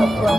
Obrigado.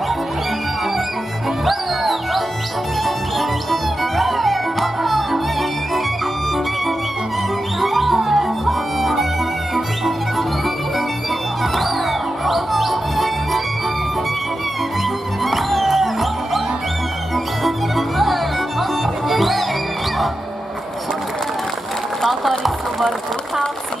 folklóry súbor Bruchalci.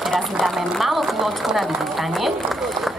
Teraz si dáme malú chvíľočku na vydýchanie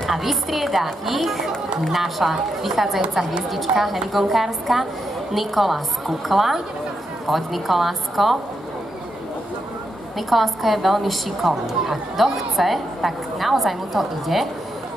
a vystrieda ich naša vychádzajúca hviezdička heligonkárska Nikolás Kukla. Poď Nikolásko. Nikolásko je veľmi šikovný a kto chce, tak naozaj mu to ide.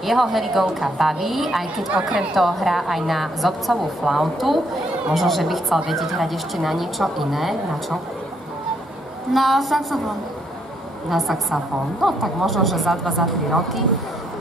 Jeho heligonka baví, aj keď okrem toho hrá aj na zobcovú flautu. Možno, že by chcel vedieť hrať ešte na niečo iné, na čo na saxofón. Na saxofón. No tak možno, že za 2, za 3 roky.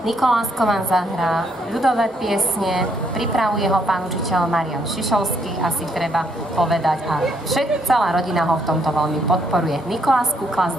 Nikolásko vám zahrá ľudové piesne, pripravuje ho pán učiteľ Marian Šišovský, asi treba povedať. A všet, celá rodina ho v tomto veľmi podporuje. Nikolás Kukla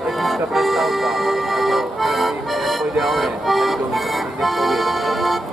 s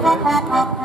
Drietomi.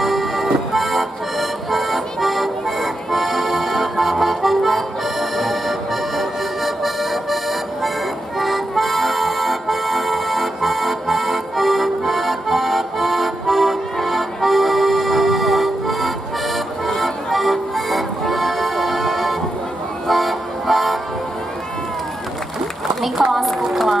Nikolás Kukla.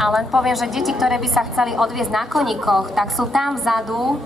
A len poviem, že deti, ktoré by sa chceli odviezť na koníkoch, tak sú tam vzadu,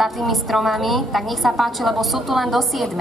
za tými stromami, tak nech sa páči, lebo sú tu len do 7.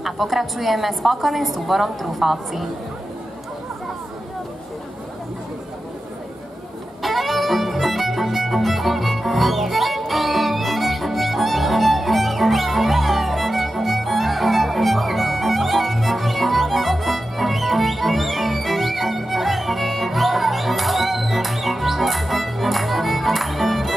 A pokračujeme s folklórnym súborom Trúfalci.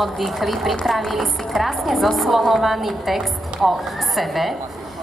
oddychli, pripravili si krásne zoslohovaný text o sebe.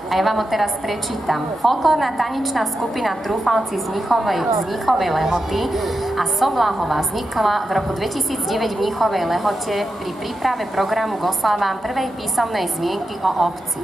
A ja vám ho teraz prečítam. Folklórna tanečná skupina Trúfalci z Mnichovej, z Mnichovej Lehoty a Sobláhová vznikla v roku 2009 v Mnichovej Lehote pri príprave programu k oslavám prvej písomnej zmienky o obci.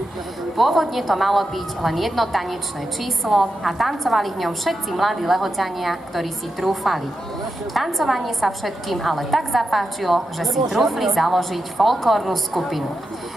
Pôvodne to malo byť len jedno tanečné číslo a tancovali v ňom všetci mladí lehoťania, ktorí si trúfali. Tancovanie sa všetkým ale tak zapáčilo, že si trúfli založiť folklórnu skupinu.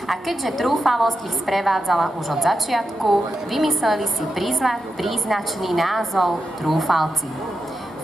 A keďže trúfalosť ich sprevádzala už od začiatku, vymysleli si prízna- príznačný názov Trúfalci.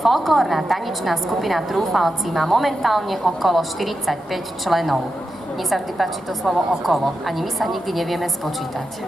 Folklórna tanečná skupina Trúfalci má momentálne okolo 45 členov. Mne sa vždy páči to slovo okolo, ani my sa nikdy nevieme spočítať.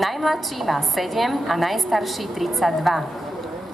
Najmladší má 7 a najstarší 32.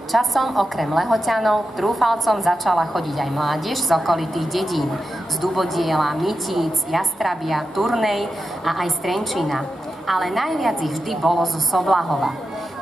Časom okrem Lehoťanov k trúfalcom začala chodiť aj mládež z okolitých dedín, z Dubodiela, Mytíc, Jastrabia, Turnej a aj Strenčina. Ale najviac ich vždy bolo zo Soblahova.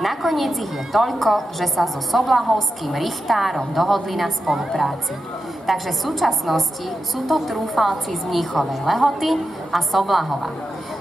Nakoniec ich je toľko, že sa so Soblahovským richtárom dohodli na spolupráci. Takže v súčasnosti sú to trúfalci z Mníchovej Lehoty a Soblahova.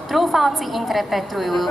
Trúfalci interpretujú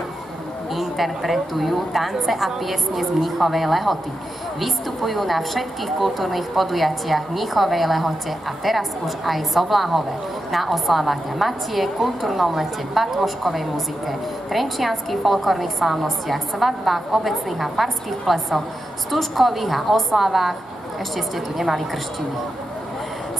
interpretujú tance a piesne z Mnichovej lehoty. Vystupujú na všetkých kultúrnych podujatiach Mnichovej lehote a teraz už aj Sobláhove. Na oslavách Dňa Matie, kultúrnom lete, batvoškovej muzike, trenčianských folklórnych slávnostiach, svadbách, obecných a farských plesoch, stužkových a oslavách. Ešte ste tu nemali krštiny.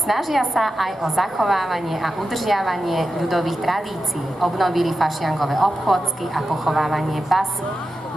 Snažia sa aj o zachovávanie a udržiavanie ľudových tradícií. Obnovili fašiangové obchodsky a pochovávanie basy.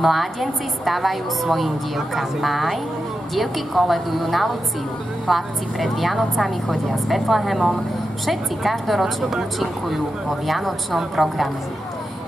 Mládenci stávajú svojim dievkam máj, dievky koledujú na Luciu, chlapci pred Vianocami chodia s Betlehemom, všetci každoročne účinkujú vo Vianočnom programe.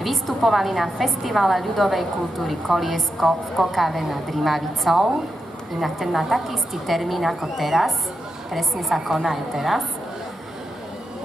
Vystupovali na festivale ľudovej kultúry Koliesko v Kokave nad Rimavicou, inak ten má taký istý termín ako teraz, presne sa koná aj teraz,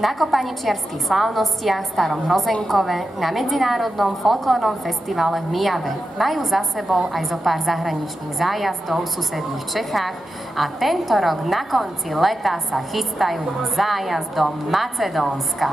na kopaničiarských slávnostiach v Starom Hrozenkove, na Medzinárodnom folklórnom festivale v Mijave. Majú za sebou aj zo pár zahraničných zájazdov v susedných Čechách a tento rok na konci leta sa chystajú zájazd do Macedónska.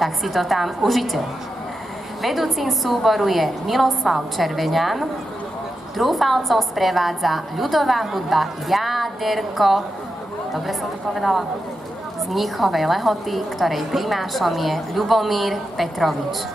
Tak si to tam užite. Vedúcim súboru je Miloslav Červeňan, Trúfalcov sprevádza ľudová hudba Jáderko, dobre som to povedala? z Mnichovej Lehoty, ktorej primášom je Ľubomír Petrovič.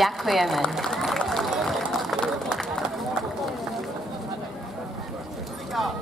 Ďakujeme.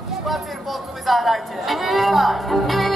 Špacír polku mi zahrajte.